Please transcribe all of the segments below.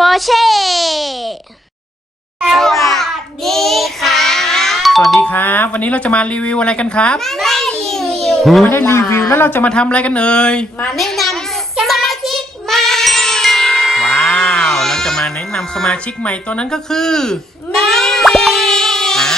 ปอร์เช่สวัสดีค่ะสวัสดีครับ วันนี้เราจะมารีวิวอะไรกันครับไม่รีวิวไม่ได้รีวิวแล้วเราจะมาทำอะไรกันเอ่ยมาแนะนำสมาชิกใหม่ว้าวเราจะมาแนะนำสมาชิกใหม่ตัวนั้นก็คือแม่อ่า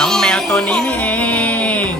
น้องแมวตัวนี้นี่เอง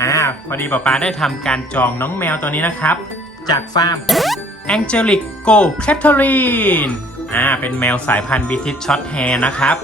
อ่าพอดีป๊าป๊าได้ทำการจองน้องแมวตัวนี้นะครับ จากฟาร์ม Angelic Go Catherine อ่าเป็นแมวสายพันธุ์ British Short Hair นะครับ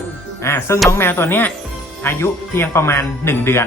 อ่าซึ่งน้องแมวตัวเนี้ยอายุเพียงประมาณ 1 เดือน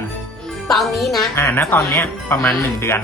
ตอนนี้นะ อ่าณตอนเนี้ยประมาณ 1 เดือน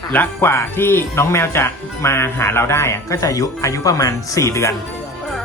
ค่ะ และกว่าที่น้องแมวจะมาหาเราได้อะก็จะอายุอายุประมาณ 4 เดือน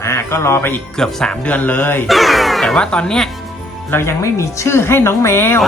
อ่าก็รอไปอีกเกือบ 3 เดือนเลย แต่ว่าตอนเนี้ยเรายังไม่มีชื่อให้น้องแมว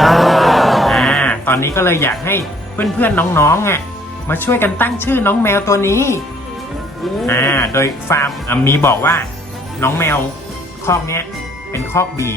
อ่าตอนนี้ก็เลยอยากให้เพื่อนๆน้องๆอะมาช่วยกันตั้งชื่อน้องแมวตัวนี้ อ่าโดยฟาร์มอะมีบอกว่าน้องแมวคอกเนี้ยเป็นคอกบี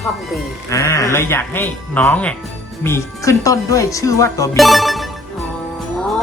ขอบดีอ่าเลยอยากให้น้องอะมีขึ้นต้นด้วยชื่อว่าตัวบีอ๋อ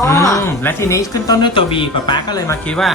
อืมและทีนี้ขึ้นต้นด้วยตัว B ป๊าป๊าก็เลยมาคิดว่า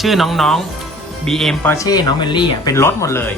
ชื่อน้องๆ BM Porsche น้องเมลลี่อะเป็นรถหมดเลย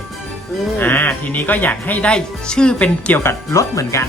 อืมอ่าทีนี้ก็อยากให้ได้ชื่อเป็นเกี่ยวกับรถเหมือนกัน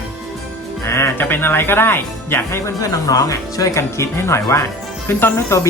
อ่าจะเป็นอะไรก็ได้ อยากให้เพื่อนๆน้องๆอะช่วยกันคิดให้หน่อยว่า ขึ้นต้นด้วยตัว B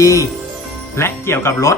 และเกี่ยวกับรถ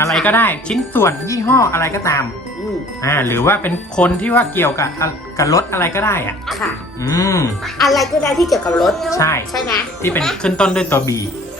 อะไรก็ได้ชิ้นส่วนยี่ห้ออะไรก็ตามอืมอ่าหรือว่าเป็นคนที่ว่าเกี่ยวกับกับรถอะไรก็ได้อะ ค่ะ อืม อะไรก็ได้ที่เกี่ยวกับรถ ใช่ ใช่ไหมที่เป็นขึ้นต้นด้วยตัว B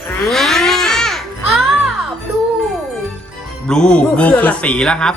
อ่าอ๋อดู blue Blue blue คืออะไร คือสีแล้วครับ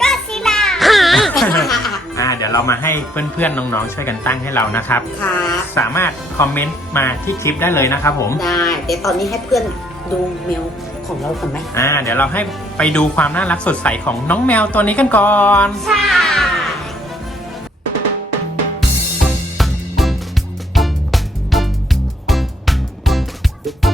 ก็สิลาอ่าเดี๋ยวเรามาให้เพื่อนๆน้องๆช่วยกันตั้งให้เรานะครับครับสามารถ คอมเมนต์มาที่คลิปได้เลยนะครับผม ได้เดี๋ยวตอนนี้ให้เพื่อนดูเมลของเราก่อนไหมอ่า เดี๋ยวเราให้ไปดูความน่ารักสดใสของน้องแมวตัวนี้กันก่อน ใช่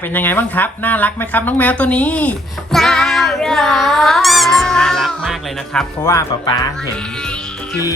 เป็นยังไงบ้างครับ น่ารักไหมครับน้องแมวตัวนี้ น่ารักน่ารักมากเลยนะครับ เพราะว่าป๊าป๊าเห็นที่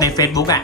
ใน Facebook อะ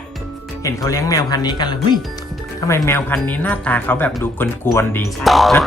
เห็นเขาเลี้ยงแมวพันธุ์นี้กันเลยเฮ้ยทำไมแมวพันธุ์นี้หน้าตาเขาแบบดูกวนๆดีแล้ว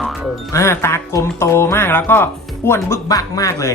อ่าตากลมโตมากแล้วก็อ้วนบึกบักมากเลย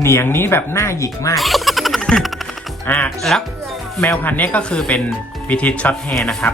เหนียงนี้แบบหน้าหยิกมาก อ่าแล้วแมวพันธุ์เนี้ยก็คือเป็นบิทิชช็อตแฮร์นะครับ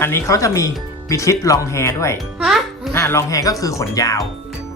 อันนี้เขาจะมีบิทิชลองแฮร์ด้วยฮะ อ่าลองแฮร์ก็คือขนยาว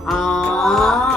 อ๋อ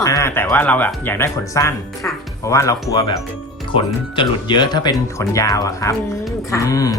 อ่าแต่ว่าเราแบบอยากได้ขนสั้น ค่ะ เพราะว่าเรากลัวแบบขนจะหลุดเยอะถ้าเป็นขนยาวอะครับ อืม ค่ะ อืม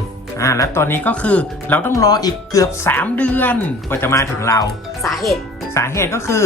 อ่าแล้วตอนนี้ก็คือเราต้องรออีกเกือบ 3 เดือนกว่าจะมาถึงเรา สาเหตุสาเหตุก็คือ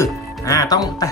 อ่าต้องต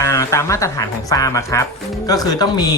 อ่าตามมาตรฐานของฟาร์มอะครับ ก็คือต้องมี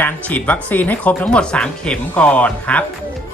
การฉีดวัคซีนให้ครบทั้งหมด 3 เข็มก่อนครับ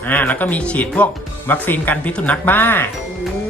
อ่าแล้วก็มีฉีดพวกวัคซีนกันพิษสุนัขบ้า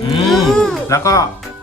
อืมแล้วก็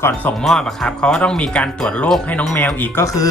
ก่อนส่งมอบอะครับเขาก็ต้องมีการตรวจโรคให้น้องแมวอีกก็คือ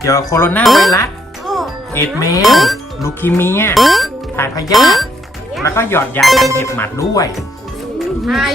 เกี่ยวกับโคโรนาไวรัสเอดส์แมวลูคีเมียถ่ายพยาธิแล้วก็หยอดยากันเห็บหมัดด้วย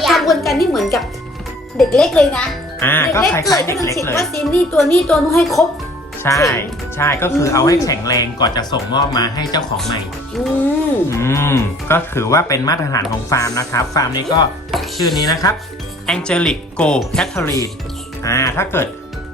กระบวนการนี่เหมือนกับเด็กเล็กเลยนะอ่าเด็กก็เล็กคเกิล้าดยๆก็เด็กคือเล็กฉีดเลยวัคซีนนี่ตัวนี้ตัวนู้นให้ครบ ใช่เข็มใช่ก็คือเอาให้แข็งแรงก่อนจะส่งมอบมาให้เจ้าของใหม่ อืมอืมก็ถือว่าเป็นมาตรฐานของฟาร์มนะครับ ฟาร์มนี้ก็ชื่อนี้นะครับ Angelic Go Catherine อ่าถ้าเกิด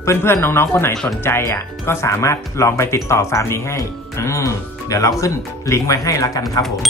เพื่อนๆ น้องๆ คนไหนสนใจอะ ก็สามารถลองไปติดต่อฟาร์มนี้ให้ อืมเดี๋ยวเราขึ้นลิงก์ไว้ให้ละกันครับผม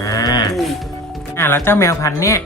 อ่าอืมอ่าแล้วเจ้าแมวพันธุ์เนี่ย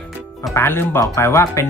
ป๊าป๊าลืมบอกไปว่าเป็น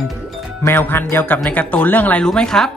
แมวพันธุ์เดียวกับในการ์ตูนเรื่องอะไรรู้ไหมครับ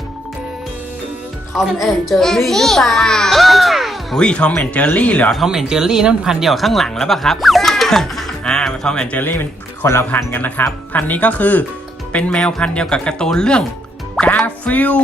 ทอมแอนเจอรี่หรือเปล่าไม่ใช่อุ้ยทอมแอนเจอรี่เหรอทอมแอนเจอรี่นั่นพันธุ์เดียวกับข้างหลังแล้วป่ะครับ อ่าทอมแอนเจอรี่เป็นคนละพันธุ์กันนะครับ พันธุ์นี้ก็คือ เป็นแมวพันธุ์เดียวกับการ์ตูนเรื่องกาฟิล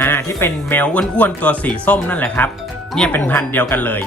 อ่าที่เป็นแมวอ้วนๆตัวสีส้มนั่นแหละครับ เนี่ยเป็นพันธุ์เดียวกันเลย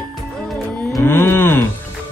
อืม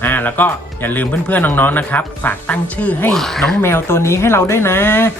อ่าแล้วก็อย่าลืมเพื่อนๆน้องๆนะครับ ฝากตั้งชื่อให้น้องแมวตัวนี้ให้เราด้วยนะ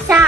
ใช่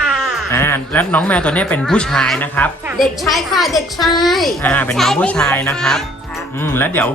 อ่าแล้วน้องแมวตัวเนี้ยเป็นผู้ชายนะครับเด็กชายค่ะเด็กชายอ่าเป็นน้องผู้ชายนะครับครับอืมแล้วเดี๋ยว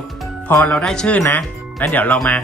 พอเราได้ชื่อนะ แล้วเดี๋ยวเรามา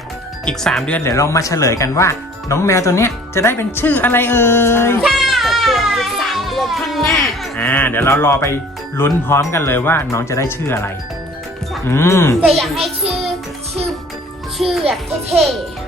อีก 3 เดือนเดี๋ยวเรามาเฉลยกันว่า น้องแมวตัวเนี้ยจะได้เป็นชื่ออะไรเอ่ยจะเกิดอีกสามเดือนข้างหน้าอ่า เดี๋ยวเรารอไปลุ้นพร้อมกันเลยว่าน้องจะได้ชื่ออะไร อืมแต่อยากให้ชื่อชื่อชื่อแบบเท่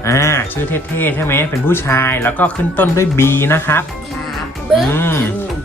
อ่า ชื่อเท่ๆใช่ไหมเป็นผู้ชายแล้วก็ขึ้นต้นด้วย B นะครับครับๆบึ้อืงม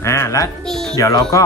อ่าแล้วดีเดี๋ยวเราก็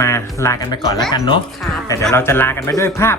มาลากันไปก่อนแล้วกันเนาะ ครับ แต่เดี๋ยวเราจะลากันไปด้วยภาพ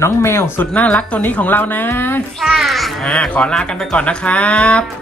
น้องแมวสุดน่ารักตัวนี้ของเรานะ ค่ะ อ่า ขอลากันไปก่อนนะครับค